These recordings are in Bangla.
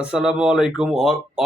আসসালামু আলাইকুম।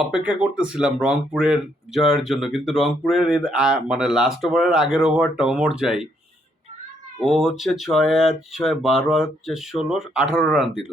অপেক্ষা করতেছিলাম রংপুরের জয়ের জন্য, কিন্তু রংপুরের এর মানে লাস্ট ওভারের আগের ওভারটা ওমর যাই। ও হচ্ছে ছয় আট ছয়, বারো, হচ্ছে ষোলো, আঠারো রান দিল।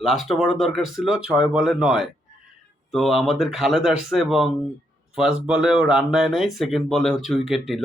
লাস্ট ওভারে দরকার ছিল ছয় বলে নয়। তো আমাদের খালেদ আসছে এবং ফার্স্ট বলে ও রান নেয় নাই সেকেন্ড বলে হচ্ছে উইকেট নিল।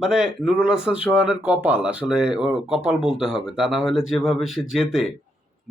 মানে নুরুল হাসান সোহানের কপাল, আসলে ও কপাল বলতে হবে, তা না হলে যেভাবে সে জেতে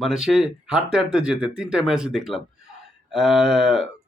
মানে সে হাঁটতে হাঁটতে যেতে তিনটা ম্যাচই দেখলাম।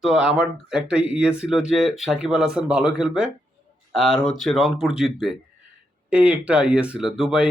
তো আমার একটা ইয়ে ছিল যে সাকিব আল হাসান ভালো খেলবে আর হচ্ছে রংপুর জিতবে। এই একটা ইয়ে ছিল, দুবাই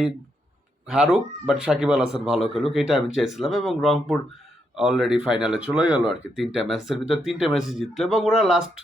হারুক বাট সাকিব আল হাসান ভালো খেলুক, এটা আমি চাইছিলাম এবং রংপুর অলরেডি ফাইনালে চলে গেল আর কি তিনটা ম্যাচের ভিতর, তিনটা ম্যাচই জিতলো এবং ওরা লাস্ট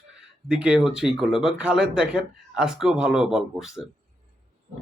দিকে হচ্ছে ই করল। এবং খালেদ দেখেন, আজকেও ভালো বল করছে।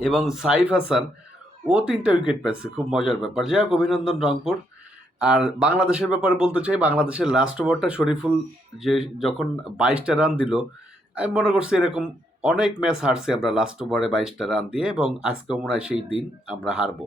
এবং সাইফ হাসান ও তিনটা উইকেট পেয়েছে, খুব মজার ব্যাপার। যাই হোক, অভিনন্দন রংপুর। আর বাংলাদেশের ব্যাপারে বলতে চাই, বাংলাদেশের লাস্ট ওভারটা শরীফুল যে যখন বাইশটা রান দিল, আমি মনে করছি এরকম অনেক ম্যাচ হারছি আমরা লাস্ট ওভারে বাইশটা রান দিয়ে এবং আজকে মনে হয় সেই দিন আমরা হারবো।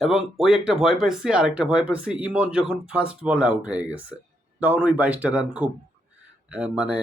এবং ওই একটা ভয় পেয়েছি, আর একটা ভয় পেয়েছি, ইমন যখন ফার্স্ট বলে আউট হয়ে গেছে, তখন ওই বাইশটা রান খুব মানে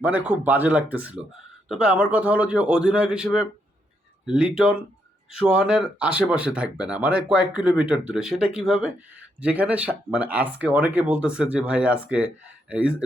মানে খুব বাজে লাগতেছিল। তবে আমার কথা হলো যে অধিনায়ক হিসেবে লিটন সোহানের আশেপাশে থাকবে না মানে কয়েক কিলোমিটার দূরে। সেটা কীভাবে? যেখানে মানে আজকে অনেকে বলতেছে যে, ভাই, আজকে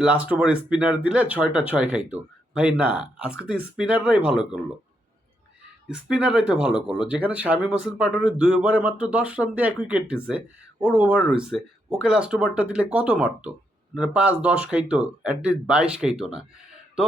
লাস্ট ওভার স্পিনার দিলে ছয়টা ছয় খাইতো। ভাই, না, আজকে তো স্পিনাররাই ভালো করল। স্পিনাররাই তো ভালো করল। যেখানে শামীম হোসেন পাটোয়ারির দুই ওভারে মাত্র দশ রান দিয়ে এক উইকেট নিছে ওর ওভার রয়েছে ওকে লাস্ট ওভারটা দিলে কত মারতো? মানে পাঁচ, দশ খাইতো অ্যাটলিস্ট বাইশ খাইতো না। তো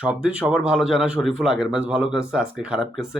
সব দিন সবার ভালো জানা, শরীফুল আগের ম্যাচ ভালো খেলছে, আজকে খারাপ খেলছে।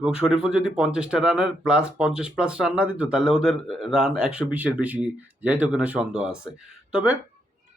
এবং শরীফুল যদি পঞ্চাশটা রানের প্লাস পঞ্চাশ প্লাস রান না দিত, তাহলে ওদের রান একশো বিশের বেশি যাইতো কিনা সন্দেহ আছে। তবে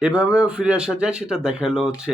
এভাবেও ফিরে আসা যায়, সেটা দেখাল হচ্ছে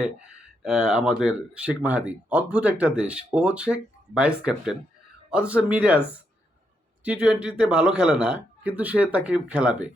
আমাদের শেখ মাহাদি। অদ্ভুত একটা দেশ। ও হচ্ছে ভাইস ক্যাপ্টেন অথচ মিরাজ টি টোয়েন্টিতে ভালো খেলে না, কিন্তু সে তাকে খেলাবে।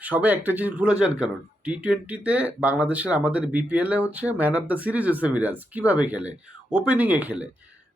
সবে একটা জিনিস ভুলে যান কেন টি টোয়েন্টিতে বাংলাদেশের আমাদের বিপিএলে হচ্ছে ম্যান অফ দ্য সিরিজ হচ্ছে মিরাজ। কীভাবে খেলে? ওপেনিংয়ে খেলে।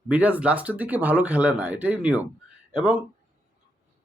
মিরাজ লাস্টের দিকে ভালো খেলে না, এটাই নিয়ম। এবং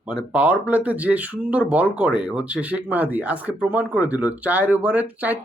মানে পাওয়ার প্লেতে যে সুন্দর বল করে হচ্ছে শেখ মাহাদি, আজকে প্রমাণ করে দিল চার ওভারে চার,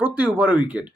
প্রতি ওভারে উইকেট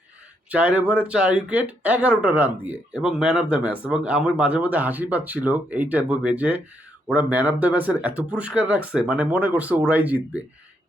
চার ওভারে চার উইকেট এগারোটা রান দিয়ে এবং ম্যান অফ দ্য ম্যাচ এবং আমার মাঝে মধ্যে হাসি পাচ্ছিল এইটা ভেবে যে ওরা ম্যান অফ দ্য ম্যাচের এত পুরস্কার রাখছে মানে মনে করছে ওরাই জিতবে।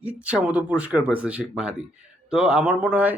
ইচ্ছা মতো পুরস্কার পেয়েছে শেখ মাহাদি। তো আমার মনে হয়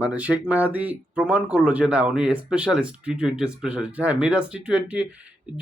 মানে শেখ মেহাদি প্রমাণ করল যে না, উনি স্পেশালিস্ট টি টোয়েন্টি স্পেশালিস্ট হ্যাঁ মিরাজ টি টোয়েন্টি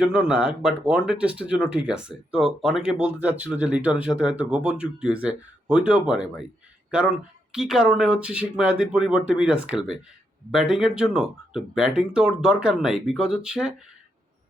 জন্য না বাট ওয়ান ডে টেস্টের জন্য ঠিক আছে। তো অনেকে বলতে চাচ্ছিল যে লিটনের সাথে হয়তো গোপন চুক্তি হয়েছে। হইতেও পারে ভাই। কারণ কি কারণে হচ্ছে শেখ মাহাদির পরিবর্তে মিরাজ খেলবে? ব্যাটিংয়ের জন্য? তো ব্যাটিং তো ওর দরকার নাই। বিকজ হচ্ছে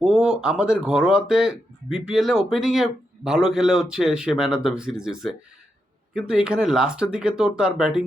ও আমাদের ঘরোয়াতে বিপিএলে ওপেনিংয়ে ভালো খেলে হচ্ছে সে ম্যান অফ দ্য সিরিজ হয়েছে। কিন্তু এখানে লাস্টের দিকে তো তার ব্যাটিং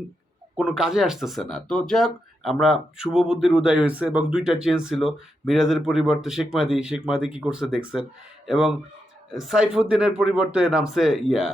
কোনো কাজে আসতেছে না। তো যাই হোক আমরা শুভ বুদ্ধির উদয় হয়েছে এবং দুইটা চেঞ্জ ছিল মিরাজের পরিবর্তে শেখ মাহাদি। শেখ মাহাদি কী করছে দেখছেন? এবং সাইফুদ্দিনের পরিবর্তে নামছে ইয়া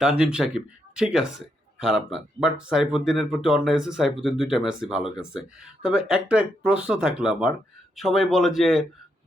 তানজিম সাকিব। ঠিক আছে খারাপ না। বাট সাইফুদ্দিনের প্রতি অন্যায় হয়েছে সাইফুদ্দিন দুইটা ম্যাচই ভালো খেলছে। তবে একটা প্রশ্ন থাকল আমার সবাই বলে যে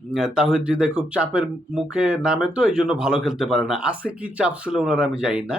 উম, তাহিদ হৃদয় খুব চাপের মুখে নামে তো এই জন্য ভালো খেলতে পারে না। আজকে কি চাপ ছিল ওনারা আমি জানি না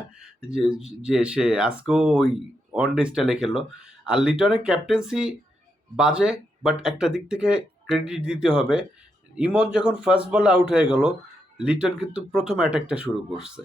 যে সে আজকেও ওই ওয়ানডে স্টাইলে খেললো আর লিটনের ক্যাপ্টেন্সি বাজে বাট একটা দিক থেকে ক্রেডিট দিতে হবে। ইমন যখন ফার্স্ট বলে আউট হয়ে গেল, লিটন কিন্তু প্রথম অ্যাটাকটা শুরু করছে।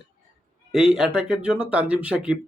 এই অ্যাটাকের জন্য তানজিম সাকিব,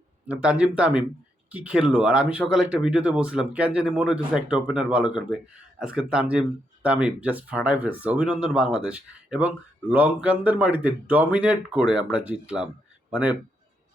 তানজিম তামিম কি খেললো? আর আমি সকালে একটা ভিডিওতে বলছিলাম, কেন জানি মনে হইতেছে একটা ওপেনার ভালো করবে আজকে তানজিম তামিম জাস্ট ফাটাই ফেলছে। অভিনন্দন বাংলাদেশ। এবং লঙ্কানদের মাটিতে ডমিনেট করে আমরা জিতলাম। মানে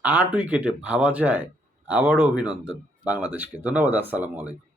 আট উইকেটে ভাবা যায়। আবারও অভিনন্দন বাংলাদেশকে। ধন্যবাদ আসসালামু আলাইকুম।